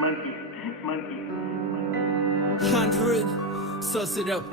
monkey, monkey. 100, suss it up.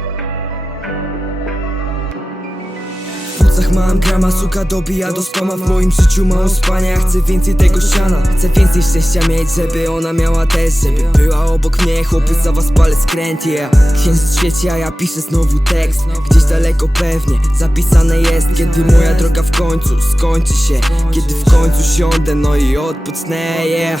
W płucach mam grama, suka dobija do spama W moim życiu mało spania, chcę więcej tego ściana Chcę więcej szczęścia mieć, żeby ona miała też Żeby była obok mnie, chłopy za was palę skręt, yeah Księżyc świeci, a ja piszę znowu tekst. Gdzieś daleko pewnie, zapisane jest Kiedy moja droga w końcu skończy się. Kiedy w końcu siądę, no i odpocnę, yeah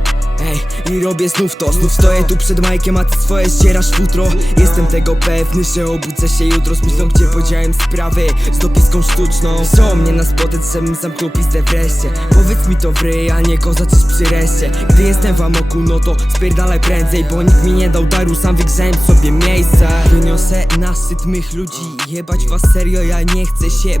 Ej, i robię znów to. Znów stoję tu przed Majkiem, a ty swoje ścierasz futro Jestem tego pewny, że obudzę się jutro. Z myślą, gdzie podziałem sprawy Z dopiską sztuczną. Są mnie na spotek, żebym zamknął pizdę wreszcie Powiedz mi to w ryj, a nie kozaczysz przy reszcie. Gdy jestem w amoku, no to spierdalaj prędzej Bo nikt mi nie dał daru, sam wygrzałem sobie miejsce. Wyniosę na szczyt mych ludzi Jebać was serio, ja nie chcę się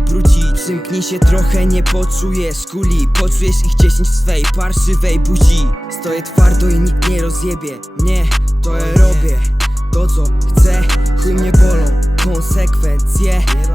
brudzić. Przymknij się trochę, nie poczujesz kuli Poczujesz ich 10 w swej parszywej buzi Stoję twardo i nikt nie rozjebie. Nie, to ja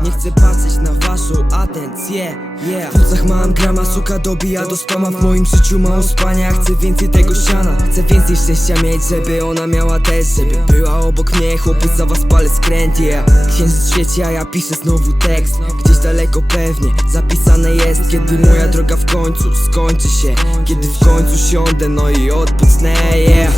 Nie chcę patrzeć na waszą atencję Yeah. W płucach mam grama, suka dobija do spama. W moim życiu mało spania, chcę więcej tego ściana Chcę więcej szczęścia mieć, żeby ona miała też. Żeby była obok mnie, chłopy za was palę skręt yeah. Księżyc świeci, a ja piszę znowu tekst. Gdzieś daleko pewnie, zapisane jest Kiedy moja droga w końcu skończy się. Kiedy w końcu siądę, no i odpocnę yeah.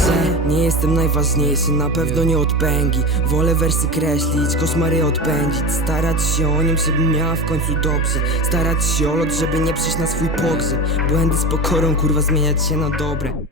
Nie jestem najważniejszy, na pewno nie od pęgi. Wolę wersy kreślić, koszmary odpędzić Starać się o nim, żeby miała w końcu dobrze. Starać się o lot, żeby nie przyjść na swój pogrzeb. Błędy z pokorą, kurwa, zmieniać się na dobre